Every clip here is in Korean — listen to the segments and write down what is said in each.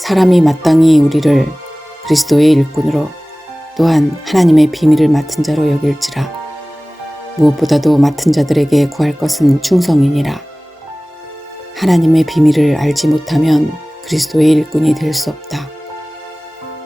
사람이 마땅히 우리를 그리스도의 일꾼으로 또한 하나님의 비밀을 맡은 자로 여길지라 무엇보다도 맡은 자들에게 구할 것은 충성이니라 하나님의 비밀을 알지 못하면 그리스도의 일꾼이 될 수 없다.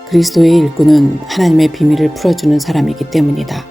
그리스도의 일꾼은 하나님의 비밀을 풀어주는 사람이기 때문이다.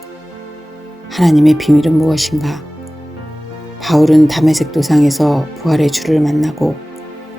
하나님의 비밀은 무엇인가? 바울은 담에색 도상에서 부활의 주를 만나고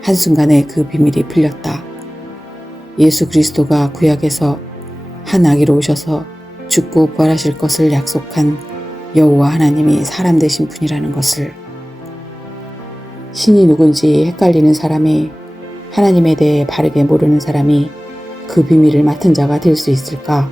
한순간에 그 비밀이 풀렸다. 예수 그리스도가 구약에서 한 아기로 오셔서 죽고 부활하실 것을 약속한 여호와 하나님이 사람 되신 분이라는 것을 신이 누군지 헷갈리는 사람이 하나님에 대해 바르게 모르는 사람이 그 비밀을 맡은 자가 될 수 있을까?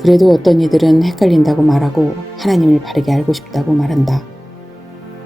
그래도 어떤 이들은 헷갈린다고 말하고 하나님을 바르게 알고 싶다고 말한다.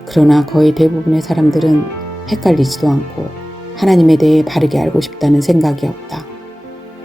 그러나 거의 대부분의 사람들은 헷갈리지도 않고 하나님에 대해 바르게 알고 싶다는 생각이 없다.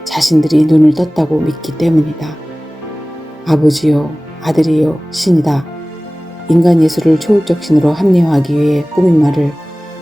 자신들이 눈을 떴다고 믿기 때문이다. 아버지요, 아들이요, 신이다. 인간 예수를 초월적 신으로 합리화하기 위해 꾸민 말을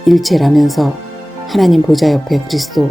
일체라면서 하나님 보좌 옆에 그리스도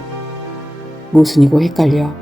모순이고 헷갈려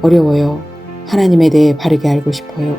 어려워요. 하나님에 대해 바르게 알고 싶어요.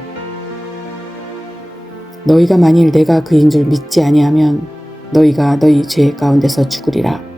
너희가 만일 내가 그인 줄 믿지 아니하면 너희가 너희 죄 가운데서 죽으리라.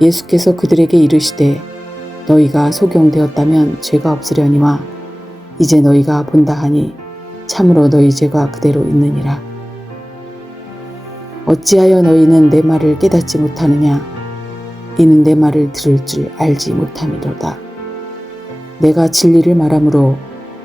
예수께서 그들에게 이르시되 너희가 소경되었다면 죄가 없으려니와 이제 너희가 본다 하니 참으로 너희 죄가 그대로 있느니라. 어찌하여 너희는 내 말을 깨닫지 못하느냐? 이는 내 말을 들을 줄 알지 못함이로다. 내가 진리를 말하므로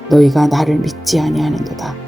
너희가 나를 믿지 아니하는도다.